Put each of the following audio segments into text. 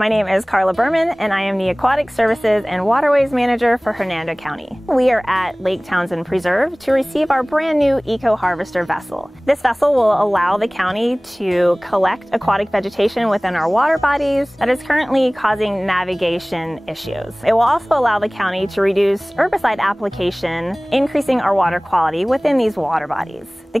My name is Carla Burrmann and I am the Aquatic Services and Waterways Manager for Hernando County. We are at Lake Townsend Preserve to receive our brand new Eco Harvester vessel. This vessel will allow the county to collect aquatic vegetation within our water bodies that is currently causing navigation issues. It will also allow the county to reduce herbicide application, increasing our water quality within these water bodies. The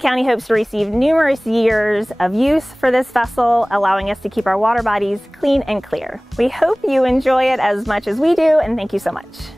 county hopes to receive numerous years of use for this vessel, allowing us to keep our water bodies clean and clear. We hope you enjoy it as much as we do, and thank you so much.